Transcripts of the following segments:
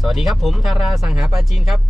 สวัสดีครับผมธาราสังหาปราจีนครับ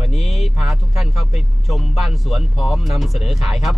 วันนี้พาทุกท่านเข้าไปชมบ้านสวนพร้อมนำเสนอขายครับ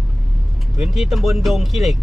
พื้นที่ตำบลดงขี้เหล็ก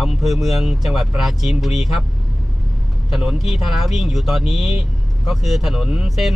อำเภอเมืองจังหวัดปราจีนบุรีครับ ถนนที่ธาราวิ่งอยู่ตอนนี้ก็คือถนนเส้น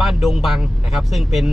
บ้านดงบังนะครับ ซึ่งเป็น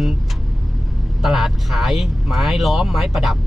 ตลาดขายไม้ล้อมไม้ประดับ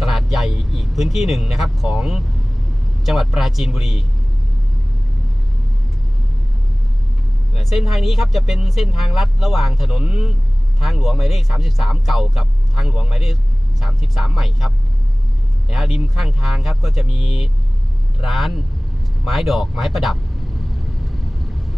ตลาดใหญ่อีกพื้นที่หนึ่งนะครับของจังหวัดปราจีนบุรี เส้นทางนี้ครับจะเป็นเส้นทางลัดระหว่างถนนทางหลวงหมายเลข 33 เก่ากับทางหลวงหมายเลข 33 ใหม่ครับนะฮะริมข้างทางครับก็จะมีร้านไม้ดอกไม้ประดับ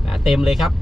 นะเต็มเลยครับ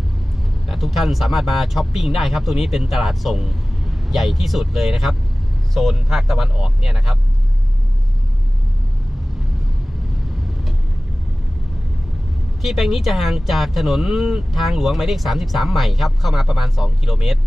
นะทุกท่านสามารถมาช้อปปิ้งได้ครับตรงนี้เป็นตลาดส่งใหญ่ที่สุดเลยนะครับ โซนภาคตะวันออกเนี่ยนะครับ ที่แปลงนี้จะห่างจากถนนทางหลวงหมายเลข 33 ใหม่ครับ เข้ามาประมาณ 2 กิโลเมตร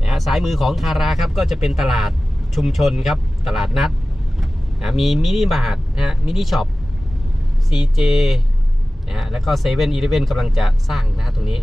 นะฮะซ้ายมือของทาราครับก็จะเป็นตลาดชุมชนครับ ตลาดนัดนะมีมินิมาร์ทนะฮะมินิช็อป CJ นะฮะแล้วก็เซเว่นอีเลฟเว่นกำลังจะสร้างนะฮะตรงนี้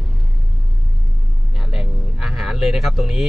นะฮะแหล่งอาหารเลยนะครับตรงนี้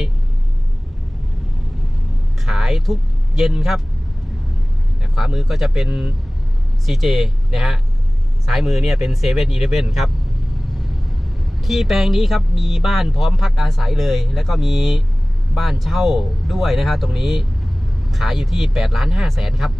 ขายทุกเย็นครับนะขวามือก็จะเป็น CJ นะฮะ ซ้ายมือเนี่ยเป็นเซเว่นอีเลฟเว่นครับ ที่แปลงนี้ครับมีบ้านพร้อมพักอาศัยเลย แล้วก็มีบ้านเช่าด้วยนะครับตรงนี้ขายอยู่ที่8ล้าน5แสนครับ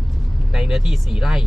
ในเนื้อที่ 4 ไร่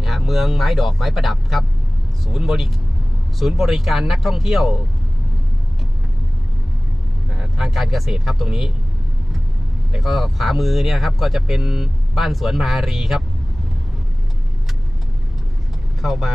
นะฮะเมืองไม้ดอกไม้ประดับครับ ศูนย์บริศูนย์บริการนักท่องเที่ยว ทางการเกษตรครับตรงนี้ แล้วก็ขวามือเนี่ยครับก็จะเป็นบ้านสวนมารีครับ เข้ามา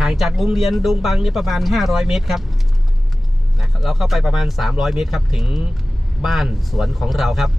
ห่างจากโรงเรียนดงบังเนี่ยประมาณ 500 เมตรครับนะครับเราเข้าไปประมาณ 300 เมตรครับ ถึงบ้านสวนของเราครับ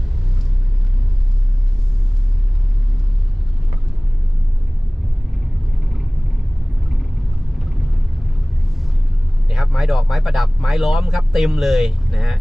นะครับไม้ ดอกไม้ประดับไม้ล้อมครับเต็มเลยนะฮะ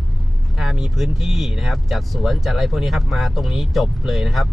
ถ้ามีพื้นที่นะครับ จัดสวนจัดอะไรพวกนี้ครับมาตรงนี้จบเลยนะครับ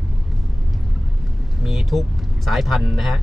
มีทุกสายพันธุ์นะฮะ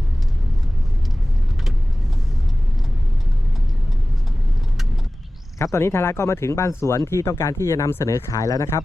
ครับตอนนี้ทาราก็มาถึงบ้านสวนที่ต้องการที่จะนำเสนอขายแล้วนะครับ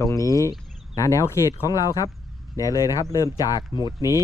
ตรงนี้นะแนวเขตของเราครับแนวเลยนะครับ เริ่มจากหมุดนี้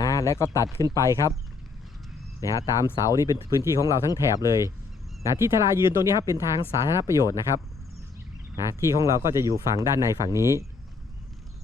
นะแล้วก็ตัดขึ้นไปครับนะฮะตามเสานี่เป็นพื้นที่ของเราทั้งแถบเลย นะที่ทลายืนตรงนี้ครับเป็นทางสาธารณประโยชน์นะครับนะที่ของเราก็จะอยู่ฝั่งด้านในฝั่งนี้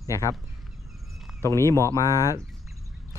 เนี่ยครับ ตรงนี้เหมาะมา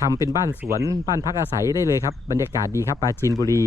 ทำเป็นบ้านสวนบ้านพักอาศัยได้เลยครับ บรรยากาศดีครับปราจีนบุรี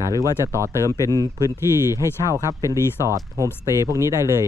นะหรือว่าจะต่อเติมเป็นพื้นที่ให้เช่าครับเป็นรีสอร์ทโฮมสเตย์พวกนี้ได้เลย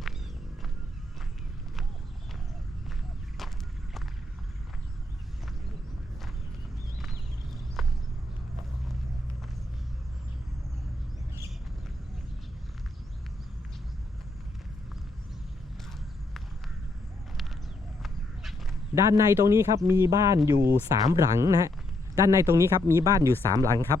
ด้านในตรงนี้ครับมีบ้านอยู่สามหลังนะฮะด้านในตรงนี้ครับมีบ้านอยู่สามหลังครับ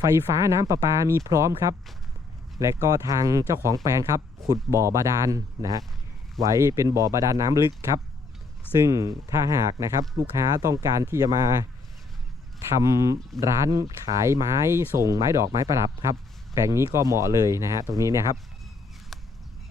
ไฟฟ้าน้ำประปามีพร้อมครับ และก็ทางเจ้าของแปลงครับ ขุดบ่อบาดาลนะฮะไว้เป็นบ่อบาดาลน้ำลึกครับ ซึ่งถ้าหากนะครับลูกค้าต้องการที่จะมาทำร้านขายไม้ส่งไม้ดอกไม้ประดับครับ แปลงนี้ก็เหมาะเลยนะฮะตรงนี้เนี่ยครับ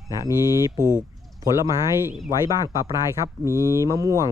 นะมีปลูก ผลไม้ไว้บ้างปะปลายครับ มีมะม่วง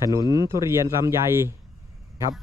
ขนุนทุเรียนลำไยครับ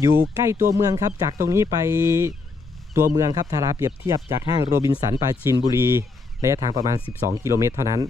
อยู่ใกล้ตัวเมืองครับ จากตรงนี้ไปตัวเมืองครับทาราเปรียบเทียบจากห้างโรบินสันปาจีนบุรีระยะทางประมาณ 12 กิโลเมตรเท่านั้น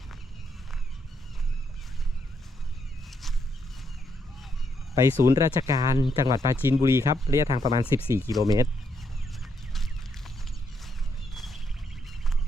ไปศูนย์ราชการจังหวัดปราจีนบุรีครับระยะทางประมาณ 14 กิโลเมตร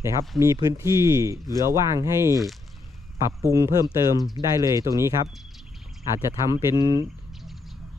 นะครับมีพื้นที่เหลือว่างให้ปรับปรุงเพิ่มเติมได้เลยตรงนี้ครับ อาจจะทำเป็น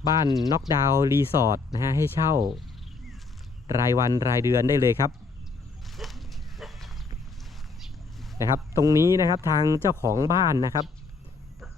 บ้านน็อกดาวน์รีสอร์ทนะฮะให้เช่ารายวันรายเดือนได้เลยครับนะครับ ตรงนี้นะครับทางเจ้าของบ้านนะครับ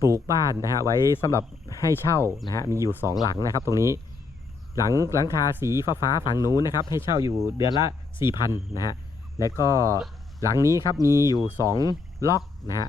ปลูกบ้านนะฮะไว้สำหรับให้เช่านะฮะมีอยู่สองหลังนะครับ ตรงนี้ หลังหลังคาสีฟ้าฟ้าฝั่งนู้นนะครับ ให้เช่าอยู่เดือนละ 4,000นะฮะแล้วก็หลังนี้ครับมีอยู่ 2 ล็อกนะฮะ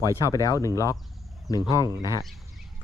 ปล่อยเช่าไปแล้ว 1 ล็อก 1 ห้องนะฮะ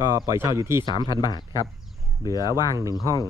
ก็ปล่อยเช่าอยู่ที่ 3,000 บาทครับเหลือว่าง 1 ห้อง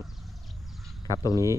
ครับตรงนี้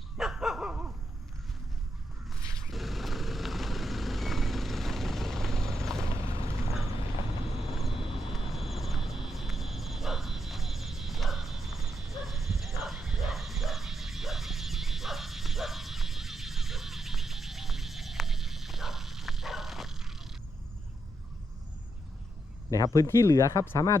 นะครับพื้นที่เหลือครับสามารถ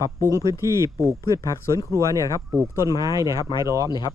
ปรับปรุงพื้นที่ปลูกพืชผักสวนครัวเนี่ยครับปลูกต้นไม้เนี่ยครับไม้ล้อมนี่ยครับ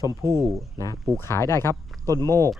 ชมพู่นะปลูกขายได้ครับ ต้นโมก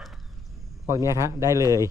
พวกนี้ครับได้เลย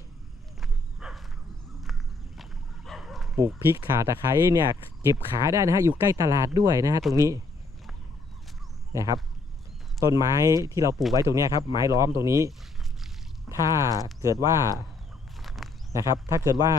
ปลูกพริกขาตะไคร้เนี่ยเก็บขายได้นะฮะอยู่ใกล้ตลาดด้วยนะฮะตรงนี้นะครับ ต้นไม้ที่เราปลูกไว้ตรงนี้ครับไม้ล้อมตรงนี้ ถ้าเกิดว่านะครับ ถ้าเกิดว่า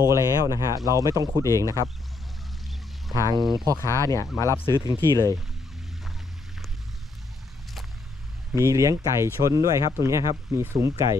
โตแล้วนะฮะเราไม่ต้องขุดเองนะครับ ทางพ่อค้าเนี่ยมารับซื้อถึงที่เลย มีเลี้ยงไก่ชนด้วยครับ ตรงนี้ครับ มีซุ้มไก่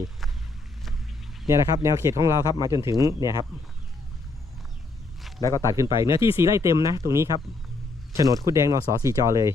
เนี่ยนะครับ แนวเขตของเราครับ มาจนถึงเนี่ยครับ แล้วก็ตัดขึ้นไปเนื้อที่สีไร่เต็มนะ ตรงนี้ครับโฉนดคุดแดงนสสีจอเลย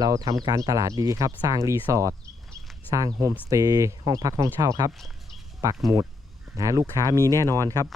เราทำการตลาดดีครับ สร้างรีสอร์ทสร้างโฮมสเตย์ห้องพักห้องเช่าครับ ปักหมุด นะลูกค้ามีแน่นอนครับ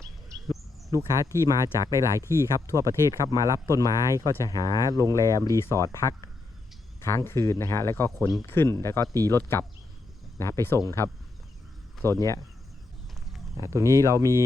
ลูกค้าที่มาจากหลาย ๆ ที่ครับทั่วประเทศครับมารับต้นไม้ก็จะหาโรงแรมรีสอร์ทพักค้างคืนนะฮะแล้วก็ขนขึ้นแล้วก็ตีรถกลับนะไปส่งครับโซนเนี้ยตรงนี้เรามี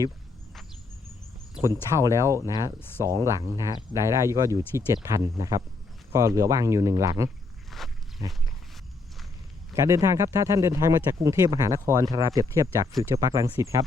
คนเช่าแล้วนะสองหลังนะฮะรายได้ก็อยู่ที่7,000นะครับ ก็เหลือว่างอยู่หนึ่งหลังนะการเดินทางครับถ้าท่านเดินทางมาจากกรุงเทพมหานครทาราเปรียบเทียบจากฟิวเจอร์พาร์คลังสิตครับ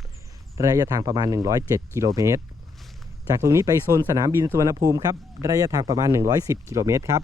ระยะทางประมาณ 107 กิโลเมตร จากตรงนี้ไปโซนสนามบินสุวรรณภูมิครับ ระยะทางประมาณ 110 กิโลเมตรครับ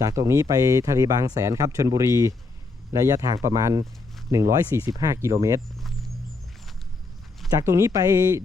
จากตรงนี้ไปทะเลบางแสนครับชนบุรี ระยะทางประมาณ 145 กิโลเมตร จากตรงนี้ไป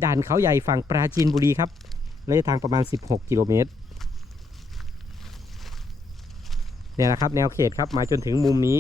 ด่านเขาใหญ่ฝั่งปราจีนบุรีครับ ระยะทางประมาณ 16 กิโลเมตรเนี่ยนะครับแนวเขตครับมาจนถึงมุมนี้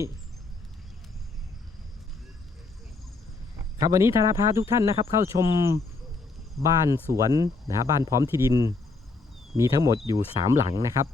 ครับวันนี้ธาราพาทุกท่านนะครับ เข้าชมบ้านสวนนะฮะบ้านพร้อมที่ดิน มีทั้งหมดอยู่ 3 หลังนะครับ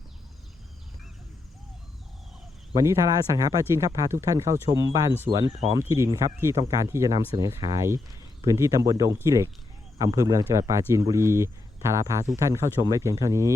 วันนี้ธาราสังหาปาจีนครับพาทุกท่านเข้าชมบ้านสวนพร้อมที่ดินครับที่ต้องการที่จะนำเสนอขาย พื้นที่ตำบลดงขี้เหล็กอำเภอเมืองจังหวัดปราจีนบุรีธาราพาทุกท่านเข้าชมไว้เพียงเท่านี้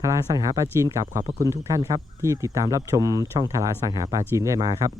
ธาราสังหาปาจีนกับขอบพระคุณทุกท่านครับที่ติดตามรับชมช่องธาราสังหาปาจีนได้มาครับ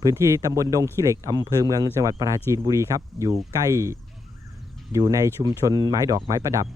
พื้นที่ตำบลดงขี้เหล็กอำเภอเมืองจังหวัดปราจีนบุรีครับ อยู่ใกล้อยู่ในชุมชนไม้ดอกไม้ประดับ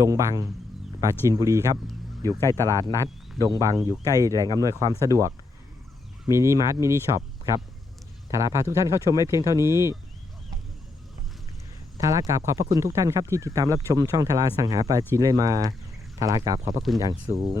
ดงบังปราจีนบุรีครับ อยู่ใกล้ตลาดนัด ดงบัง อยู่ใกล้แหล่งอำนวยความสะดวกมินิมาร์ทมินิช็อปครับทาราพาทุกท่านเข้าชมไว้เพียงเท่านี้ทารากราบขอบพระคุณทุกท่านครับที่ติดตามรับชมช่องทาราสังหาปราจีนเลยมาทารากราบขอบพระคุณอย่างสูง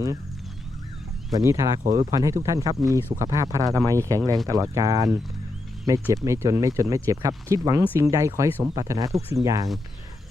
วันนี้ทาราขออวยพรให้ทุกท่านครับ มีสุขภาพพรานามัยแข็งแรงตลอดการไม่เจ็บไม่จนไม่จนไม่เจ็บครับ คิดหวังสิ่งใดขอให้สมปรารถนาทุกสิ่งอย่าง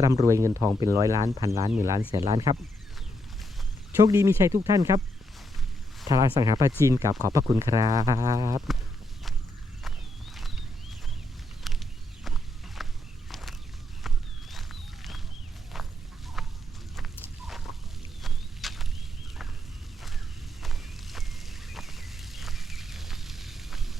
ร่ำรวยเงินทองเป็นร้อยล้านพันล้านหมื่นล้านแสนล้านครับ โชคดีมีชัยทุกท่านครับทาราสังหาปาจีนกับขอบพระคุณครับ